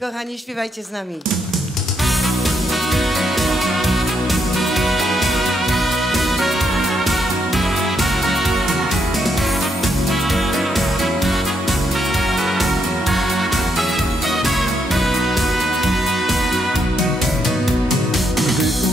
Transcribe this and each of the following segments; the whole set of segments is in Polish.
Kochani, śpiewajcie z nami.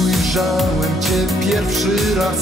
Ujrzałem Cię pierwszy raz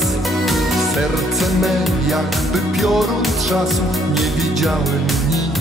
Serce me jakby piorun trzasł Nie widziałem nic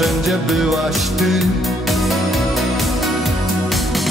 Wszędzie byłaś Ty.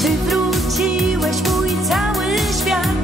Wywróciłeś mój cały świat?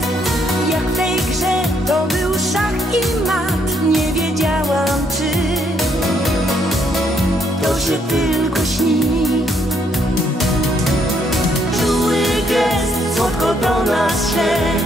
Jak w tej grze to był szach i mat. Nie wiedziałam czy To się tylko śni. Czuły gest, słodko do nas szedł.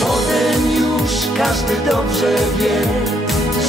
Potem już każdy dobrze wie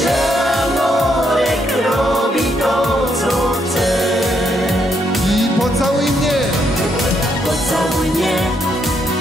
Że Amorek robi to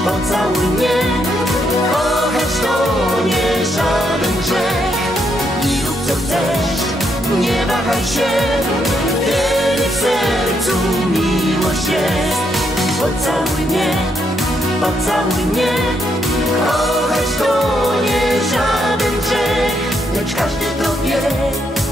pocałuj mnie Kochać to nie żaden grzech. I rób co chcesz, nie wahaj się Kiedy w sercu miłość jest. Pocałuj mnie, pocałuj mnie Kochać to nie żaden grzech. Lecz każdy to wie,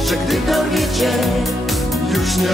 że gdy dorwie cię Już nie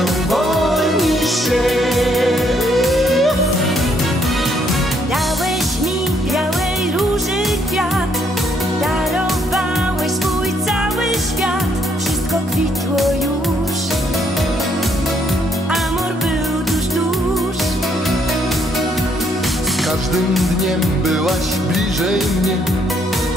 każdym dniem byłaś bliżej mnie.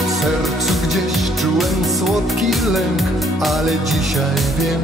W sercu gdzieś czułem słodki lęk Ale dzisiaj wiem.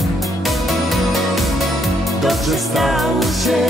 Dobrze stało się.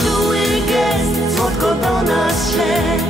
Czuły gest słodko do nas szedł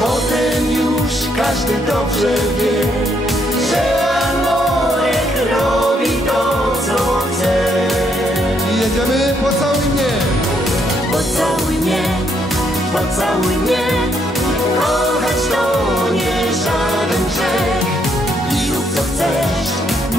Potem już każdy dobrze wie Że Amorek robi to co chce. Jedziemy, pocałuj mnie Pocałuj mnie, pocałuj mnie Kochać to nie żaden grzech. I rób co chcesz,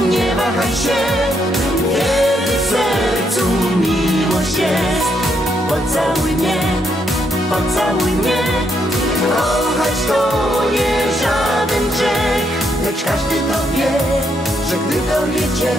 nie wahaj się Kiedy w sercu miłość jest. Pocałuj mnie, pocałuj mnie Kochać to nie żaden grzech. Lecz każdy to wie, że gdy dorwie cię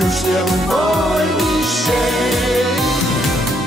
Już nie uwolnisz się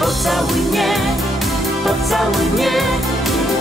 Pocałuj mnie, pocałuj mnie.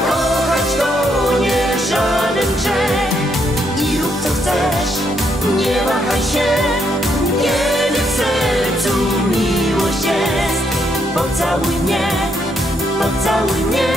Kochać to nie żaden grzech. I rób co chcesz, nie wahaj się. Kiedy w sercu miłość jest Pocałuj mnie, pocałuj mnie.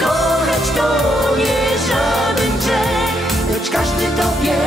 Kochać to nie żaden grzech. Lecz każdy to wie,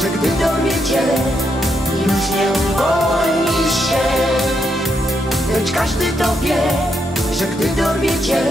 że gdy dorwie cię Już nie Lecz każdy to wie, że gdy dorwie cię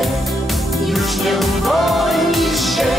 Już nie uwolnisz się